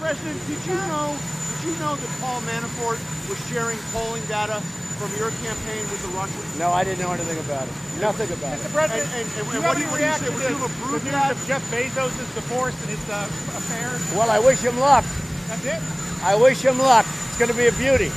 President, did you know? Did you know that Paul Manafort was sharing polling data from your campaign with the Russians? No, I didn't know anything about it. Nothing about Mr. it. President, And- and- and and what do you- say? Would you to approve the news of Jeff Bezos' divorce and his uh, affairs? Well, I wish him luck. That's it? I wish him luck. It's going to be a beauty.